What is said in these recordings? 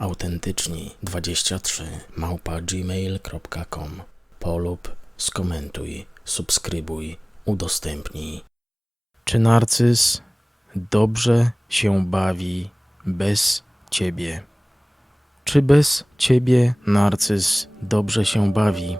autentyczni23 małpa gmail.com polub, skomentuj, subskrybuj, udostępnij. Czy narcyz dobrze się bawi bez ciebie? Czy bez ciebie narcyz dobrze się bawi?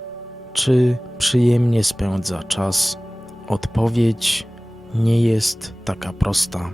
Czy przyjemnie spędza czas? Odpowiedź nie jest taka prosta.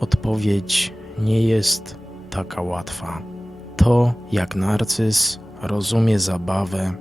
Odpowiedź nie jest taka łatwa. To, jak narcyz rozumie zabawę,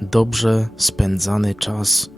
dobrze spędzany czas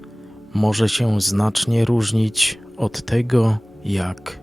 może się znacznie różnić od tego, jak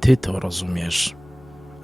ty to rozumiesz.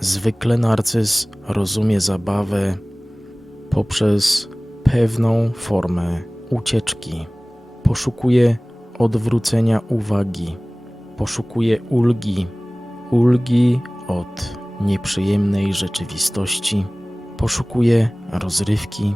Zwykle narcyz rozumie zabawę poprzez pewną formę ucieczki. Poszukuje odwrócenia uwagi, poszukuje ulgi, ulgi od nieprzyjemnej rzeczywistości, poszukuje rozrywki,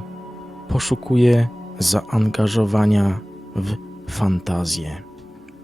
poszukuje zaangażowania w fantazję.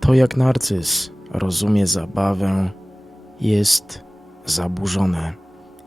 To jak narcyz rozumie zabawę, jest zaburzone,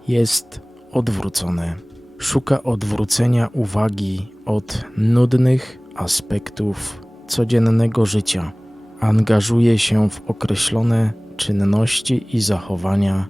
jest odwrócone. Szuka odwrócenia uwagi od nudnych aspektów codziennego życia. Angażuje się w określone czynności i zachowania,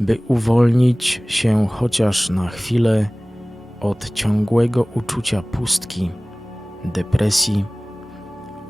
by uwolnić się chociaż na chwilę od ciągłego uczucia pustki, depresji,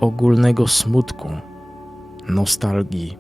ogólnego smutku, nostalgii.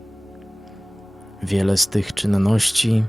Wiele z tych czynności,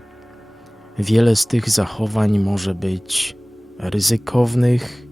wiele z tych zachowań może być ryzykownych,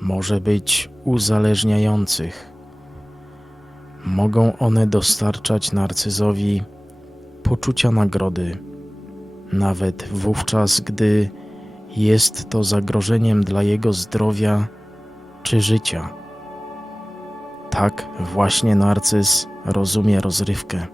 może być uzależniających. Mogą one dostarczać narcyzowi poczucia nagrody, nawet wówczas, gdy jest to zagrożeniem dla jego zdrowia czy życia. Tak właśnie narcyz rozumie rozrywkę.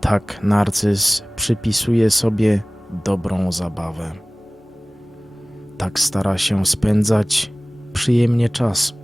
Tak narcyz przypisuje sobie dobrą zabawę. Tak stara się spędzać przyjemnie czas.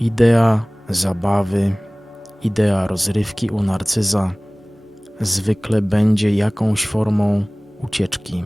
Idea zabawy, idea rozrywki u narcyza zwykle będzie jakąś formą ucieczki.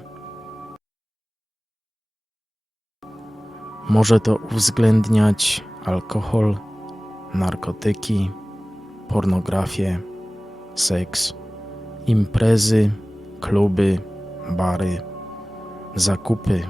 Może to uwzględniać alkohol, narkotyki, pornografię, seks, imprezy, kluby, bary, zakupy,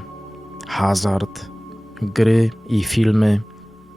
hazard, gry i filmy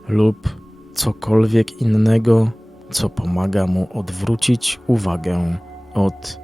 lub cokolwiek innego, co pomaga mu odwrócić uwagę od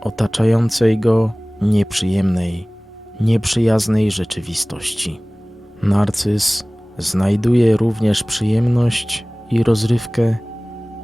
otaczającej go nieprzyjemnej, nieprzyjaznej rzeczywistości. Narcyz znajduje również przyjemność i rozrywkę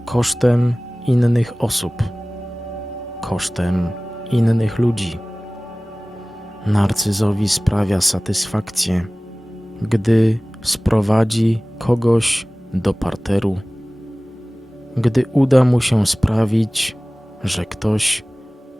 kosztem innych osób, kosztem innych ludzi. Narcyzowi sprawia satysfakcję, gdy sprowadzi kogoś do parteru, gdy uda mu się sprawić, że ktoś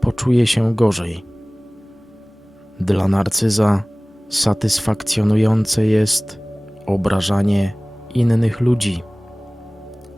poczuje się gorzej. Dla narcyza satysfakcjonujące jest obrażanie innych ludzi,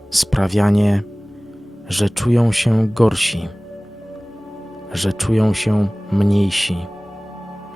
sprawianie, że czują się gorsi, że czują się mniejsi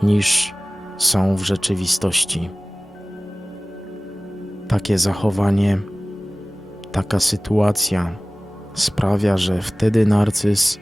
niż są w rzeczywistości. Takie zachowanie, taka sytuacja sprawia, że wtedy narcyz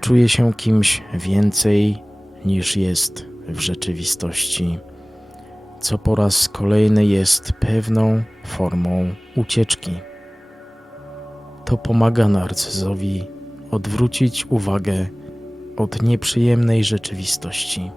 czuje się kimś więcej niż jest w rzeczywistości, co po raz kolejny jest pewną formą ucieczki. To pomaga narcyzowi odwrócić uwagę od nieprzyjemnej rzeczywistości.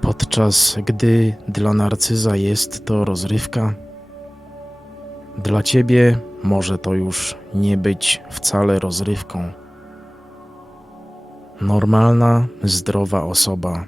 Podczas gdy dla narcyza jest to rozrywka, dla ciebie może to już nie być wcale rozrywką. Normalna, zdrowa osoba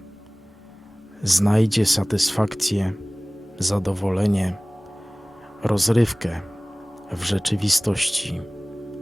znajdzie satysfakcję, zadowolenie, rozrywkę w rzeczywistości,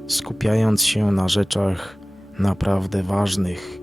skupiając się na rzeczach naprawdę ważnych,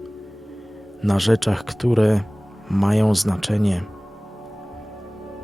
na rzeczach, które mają znaczenie,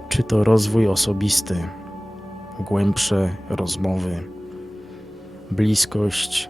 czy to rozwój osobisty, głębsze rozmowy, bliskość,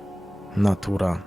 natura.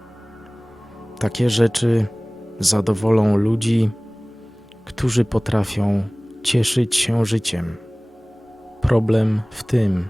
Takie rzeczy zadowolą ludzi, którzy potrafią cieszyć się życiem. Problem w tym,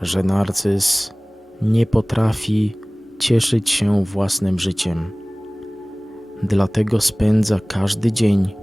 że narcyz nie potrafi cieszyć się własnym życiem. Dlatego spędza każdy dzień,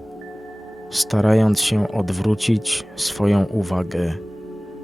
starając się odwrócić swoją uwagę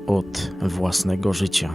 od własnego życia.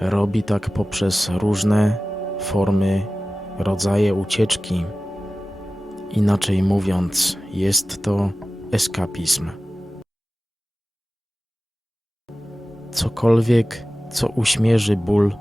Robi tak poprzez różne formy, rodzaje ucieczki. Inaczej mówiąc, jest to eskapizm. Cokolwiek, co uśmierzy ból,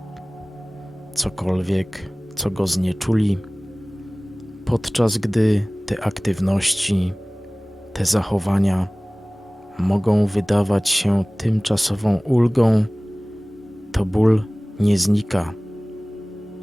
cokolwiek, co go znieczuli, podczas gdy te aktywności, te zachowania mogą wydawać się tymczasową ulgą, to ból nie znika,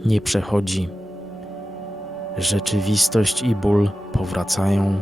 nie przechodzi. Rzeczywistość i ból powracają,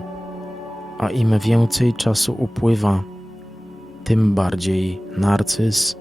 a im więcej czasu upływa, tym bardziej narcyz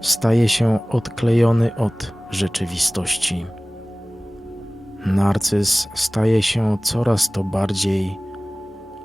staje się odklejony od rzeczywistości. Narcyz staje się coraz to bardziej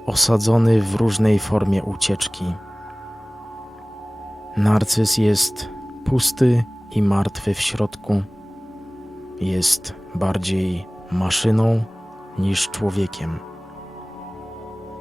osadzony w różnej formie ucieczki. Narcyz jest pusty i martwy w środku. Jest bardziej maszyną niż człowiekiem.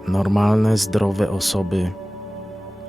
Normalne, zdrowe osoby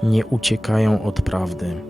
nie uciekają od prawdy,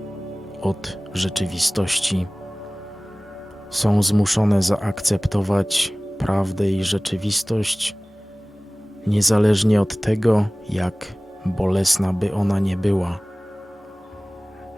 od rzeczywistości. Są zmuszone zaakceptować prawdę i rzeczywistość, niezależnie od tego, jak bolesna by ona nie była.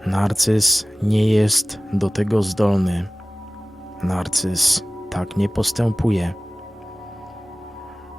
Narcyz nie jest do tego zdolny. Narcyz tak nie postępuje.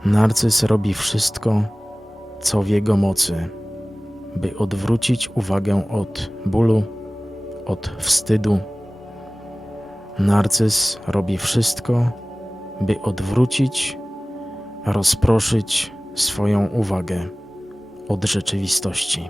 Narcyz robi wszystko, co w jego mocy, by odwrócić uwagę od bólu, od wstydu. Narcyz robi wszystko, by odwrócić, rozproszyć swoją uwagę od rzeczywistości.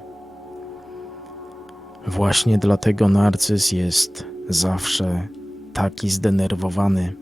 Właśnie dlatego narcyz jest zawsze taki zdenerwowany.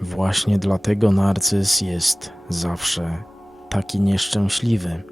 Właśnie dlatego narcyz jest zawsze taki nieszczęśliwy.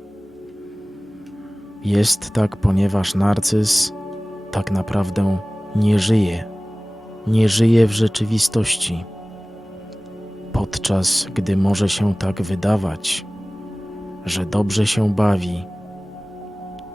Jest tak, ponieważ narcyz tak naprawdę nie żyje, nie żyje w rzeczywistości podczas gdy może się tak wydawać, że dobrze się bawi,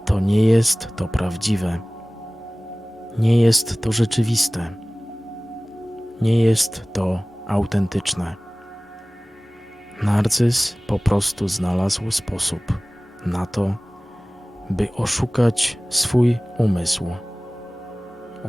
to nie jest to prawdziwe. Nie jest to rzeczywiste. Nie jest to autentyczne. Narcyz po prostu znalazł sposób na to, by oszukać swój umysł.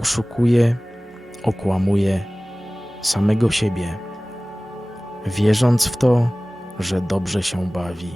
Oszukuje, okłamuje samego siebie wierząc w to, że dobrze się bawi.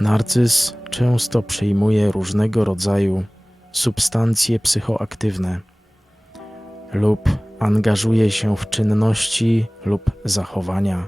Narcyz często przyjmuje różnego rodzaju substancje psychoaktywne lub angażuje się w czynności lub zachowania,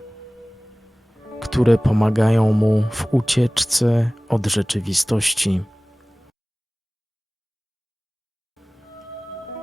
które pomagają mu w ucieczce od rzeczywistości.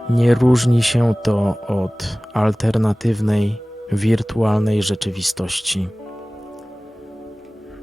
Nie różni się to od alternatywnej wirtualnej rzeczywistości.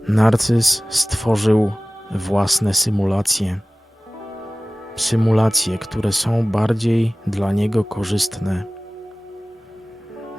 Narcyz stworzył własne symulacje. Symulacje, które są bardziej dla niego korzystne.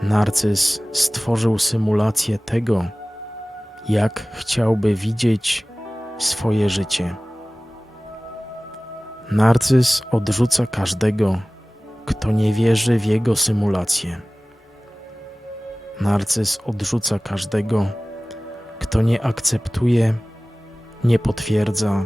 Narcyz stworzył symulację tego, jak chciałby widzieć swoje życie. Narcyz odrzuca każdego, kto nie wierzy w jego symulację. Narcyz odrzuca każdego, kto nie akceptuje, nie potwierdza,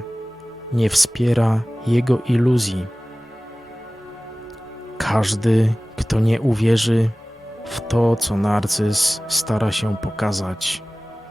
nie wspiera jego iluzji. Każdy, kto nie uwierzy w to, co narcyz stara się pokazać,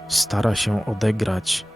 stara się odegrać,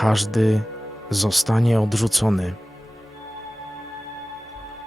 każdy zostanie odrzucony.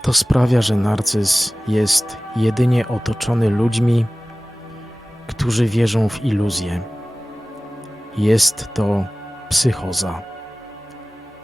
To sprawia, że narcyz jest jedynie otoczony ludźmi, którzy wierzą w iluzję. Jest to psychoza,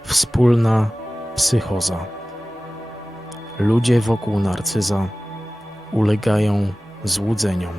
wspólna psychoza. Ludzie wokół narcyza ulegają złudzeniom.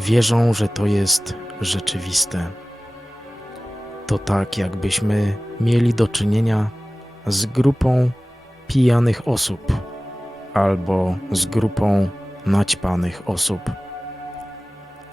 Wierzą, że to jest rzeczywiste. To tak, jakbyśmy mieli do czynienia z grupą pijanych osób albo z grupą naćpanych osób.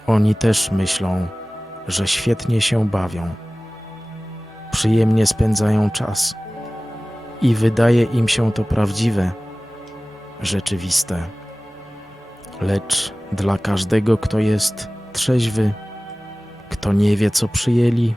Oni też myślą, że świetnie się bawią, przyjemnie spędzają czas. I wydaje im się to prawdziwe, rzeczywiste. Lecz dla każdego, kto jest trzeźwy, kto nie wie, co przyjęli,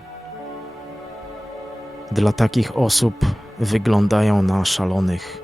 dla takich osób wyglądają na szalonych,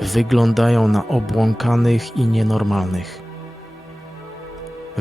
wyglądają na obłąkanych i nienormalnych,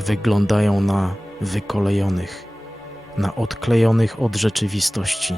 wyglądają na wykolejonych, na odklejonych od rzeczywistości.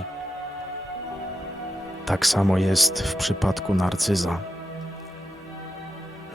Tak samo jest w przypadku narcyza.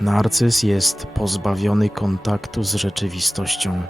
Narcyz jest pozbawiony kontaktu z rzeczywistością,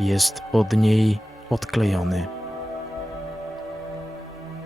jest od niej odklejony.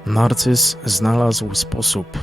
Narcyz znalazł sposób,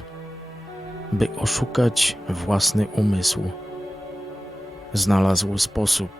by oszukać własny umysł. Znalazł sposób,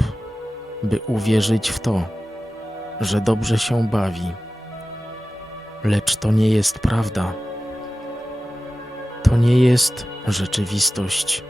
by uwierzyć w to, że dobrze się bawi. Lecz to nie jest prawda. To nie jest rzeczywistość.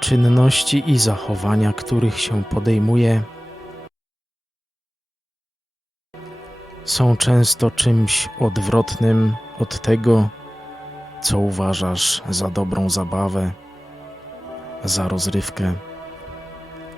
Czynności i zachowania, których się podejmuje, są często czymś odwrotnym od tego, co uważasz za dobrą zabawę, za rozrywkę.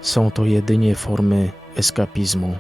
Są to jedynie formy eskapizmu,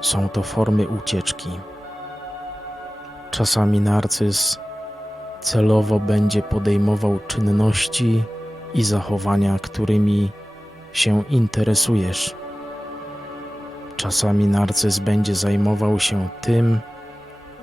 są to formy ucieczki. Czasami narcyz celowo będzie podejmował czynności i zachowania, którymi się interesujesz. Czasami narcyz będzie zajmował się tym,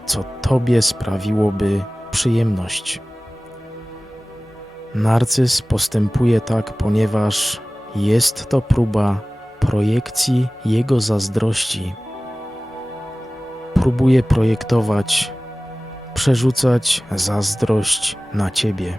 co tobie sprawiłoby przyjemność. Narcyz postępuje tak, ponieważ jest to próba projekcji jego zazdrości. Próbuje projektować, przerzucać zazdrość na ciebie.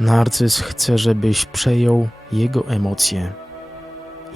Narcyz chce, żebyś przejął jego emocje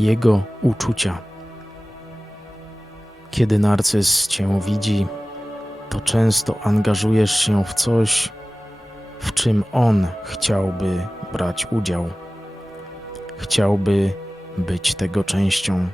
jego uczucia. Kiedy narcyz cię widzi, to często angażujesz się w coś, w czym on chciałby brać udział. Chciałby być tego częścią.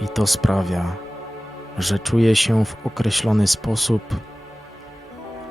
I to sprawia, że czuje się w określony sposób,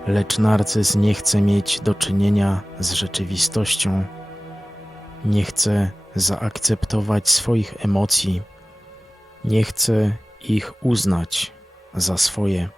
lecz narcyz nie chce mieć do czynienia z rzeczywistością, nie chce zaakceptować swoich emocji, nie chce ich uznać za swoje.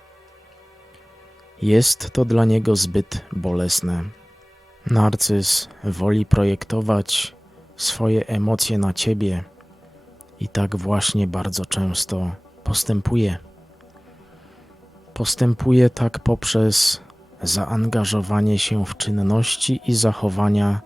Jest to dla niego zbyt bolesne. Narcyz woli projektować swoje emocje na ciebie i tak właśnie bardzo często postępuje. Postępuje tak poprzez zaangażowanie się w czynności i zachowania,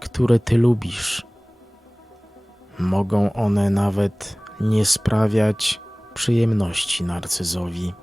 które ty lubisz Mogą one nawet nie sprawiać przyjemności narcyzowi.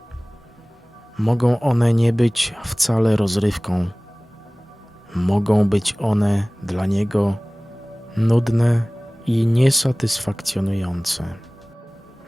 Mogą one nie być wcale rozrywką. Mogą być one dla niego nudne i niesatysfakcjonujące.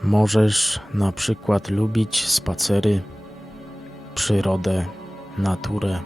Możesz na przykład lubić spacery, przyrodę, naturę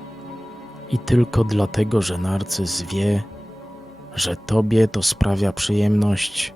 i tylko dlatego, że narcyz wie, że Tobie to sprawia przyjemność.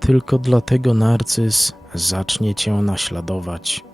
Tylko dlatego narcyz zacznie Cię naśladować,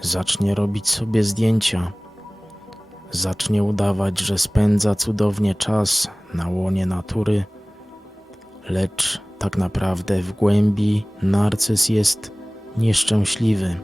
zacznie robić sobie zdjęcia, zacznie udawać, że spędza cudownie czas na łonie natury, lecz tak naprawdę w głębi narcyz jest nieszczęśliwy.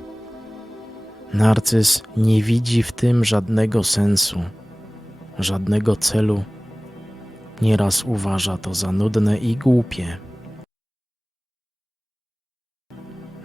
Narcyz nie widzi w tym żadnego sensu, żadnego celu nieraz uważa to za nudne i głupie.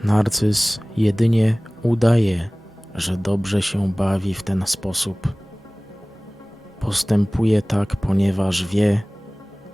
Narcyz jedynie udaje, że dobrze się bawi w ten sposób. Postępuje tak, ponieważ wie,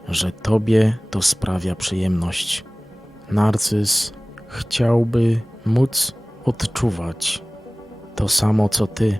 że tobie to sprawia przyjemność. Narcyz chciałby móc odczuwać to samo co ty.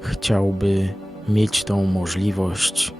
Chciałby mieć tą możliwość,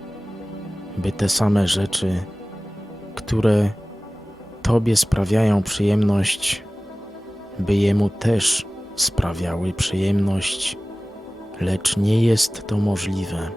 by te same rzeczy, które tobie sprawiają przyjemność, by jemu też sprawiały przyjemność, lecz nie jest to możliwe.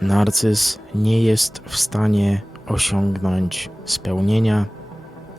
Narcyz nie jest w stanie osiągnąć spełnienia,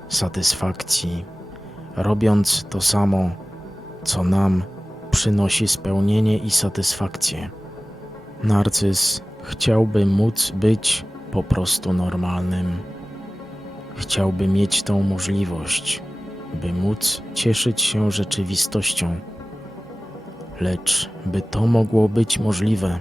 satysfakcji, robiąc to samo, co nam przynosi spełnienie i satysfakcję. Narcyz chciałby móc być po prostu normalnym. Chciałby mieć tą możliwość, by móc cieszyć się rzeczywistością. Lecz by to mogło być możliwe,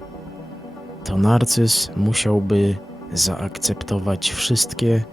to narcyz musiałby zaakceptować wszystkie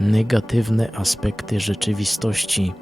negatywne aspekty rzeczywistości,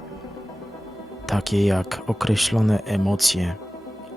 takie jak określone emocje,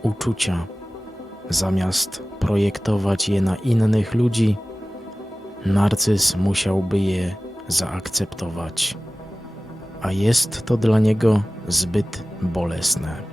uczucia, zamiast projektować je na innych ludzi, narcyz musiałby je zaakceptować, a jest to dla niego zbyt bolesne.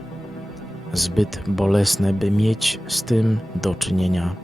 Zbyt bolesne, by mieć z tym do czynienia.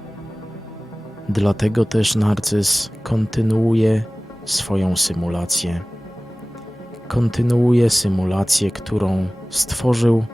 Dlatego też narcyz kontynuuje swoją symulację. Kontynuuje symulację, którą stworzył,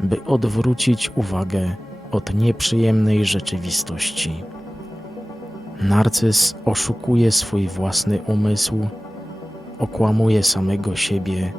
by odwrócić uwagę od nieprzyjemnej rzeczywistości. Narcyz oszukuje swój własny umysł, okłamuje samego siebie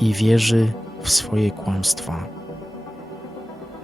i wierzy w swoje kłamstwa.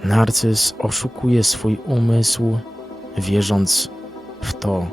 Narcyz oszukuje swój umysł, wierząc w to,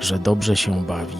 że dobrze się bawi.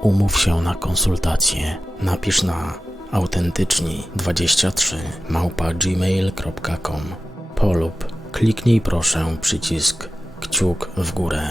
Umów się na konsultację. Napisz na autentyczni23 małpa gmail.com polub kliknij proszę przycisk kciuk w górę.